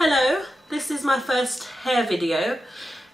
Hello, this is my first hair video.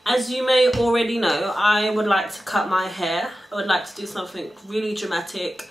As you may already know, I would like to cut my hair. I would like to do something really dramatic,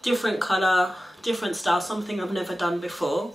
different colour, different style, something I've never done before.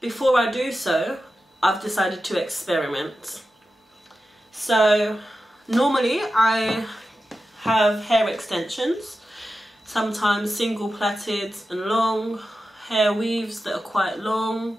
Before I do so, I've decided to experiment. So normally I have hair extensions, sometimes single plaited and long, hair weaves that are quite long.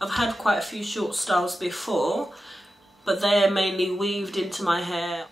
I've had quite a few short styles before, but they're mainly weaved into my hair.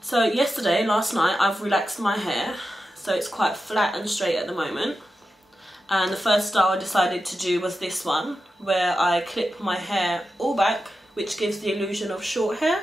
So yesterday, last night, I've relaxed my hair, so it's quite flat and straight at the moment and the first style I decided to do was this one where I clip my hair all back which gives the illusion of short hair.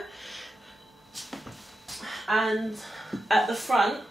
And at the front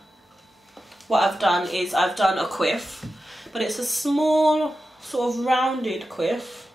what I've done is I've done a quiff but it's a small sort of rounded quiff.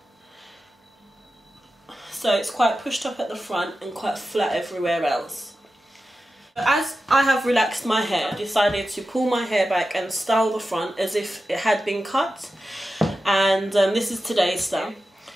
So it's quite pushed up at the front and quite flat everywhere else as I have relaxed my hair, I decided to pull my hair back and style the front as if it had been cut. And um, this is today's style.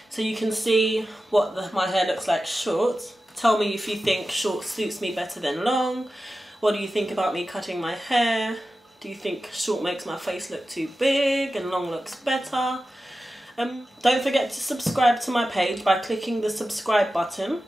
So you can see what the, my hair looks like short. Tell me if you think short suits me better than long. What do you think about me cutting my hair? Do you think short makes my face look too big and long looks better? Um, don't forget to subscribe to my page by clicking the subscribe button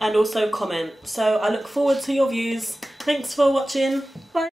and also comment. So I look forward to your views. Thanks for watching. Bye.